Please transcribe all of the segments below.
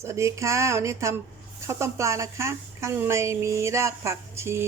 สวัสดีค่ะ วันนี้ทำข้าวต้มปลานะคะ ข้างในมีรากผักชี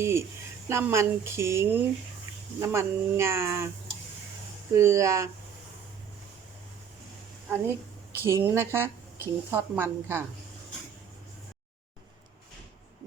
น้ำมันขิง น้ำมันงา เกลือ อันนี้ขิงนะคะ ขิงทอดมันค่ะ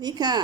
นี่ค่ะ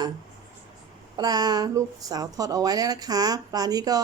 ปลาลูกสาวทอดเอาไว้แล้วนะคะ ปลานี้ก็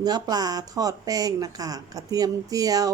เนื้อปลาทอดแป้งนะคะ กระเทียมเจียว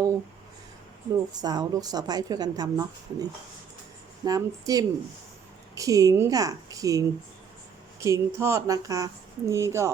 ลูกสาวลูกสาวพายช่วยกันทำเนาะอันนี้ น้ำจิ้ม ขิงค่ะ ขิง ขิงทอดนะคะ นี่ก็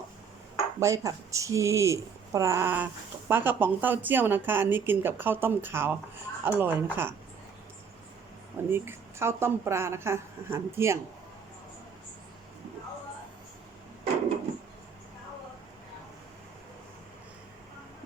ใบผักชีปลาปลากระป๋องเต้าเจี้ยวนะคะ อันนี้กินกับข้าวต้มขาวอร่อยนะคะ วันนี้ข้าวต้มปลานะคะ อาหารเที่ยง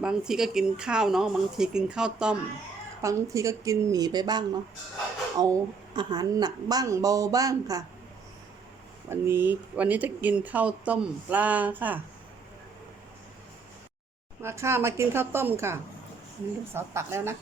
บางทีก็กินข้าวเนาะบางทีกินข้าวต้ม บางทีก็กินหมี่ไปบ้างเนาะ เอาอาหารหนักบ้างเบาบ้างค่ะ วันนี้วันนี้จะกินข้าวต้มปลาค่ะ มาค่ะมากินข้าวต้มค่ะนี่ลูกสาวตักแล้วนะ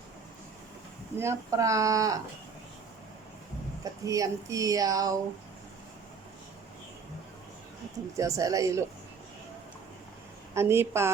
เนื้อปลากระเทียมเจียวถึงเจียวใส่อะไรลูก อันนี้ปลา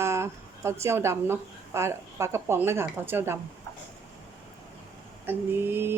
เต้าเจี้ยวดำเนาะปลาปลากระป๋องนะคะเต้าเจี้ยวดำ อันนี้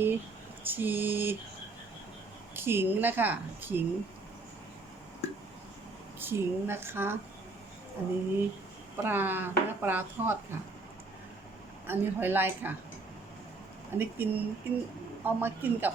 ชี ขิงนะคะ ขิง ขิงนะคะ อันนี้ปลาเนื้อปลาทอดค่ะ อันนี้หอยลายค่ะ อันนี้กินกินเอามากินกับ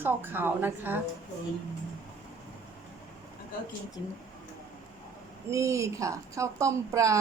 ข้าวขาวนะคะแล้วก็กินกิน นี่ค่ะข้าวต้มปลา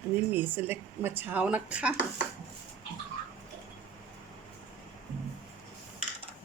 อันนี้หมี่เสนเล็กมาเช้านะคะ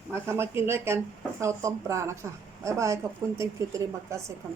มาค่ะมากินด้วยกันข้าวต้มปลานะคะ บ๊ายบาย ขอบคุณ thank you ตรีมักาเซคอน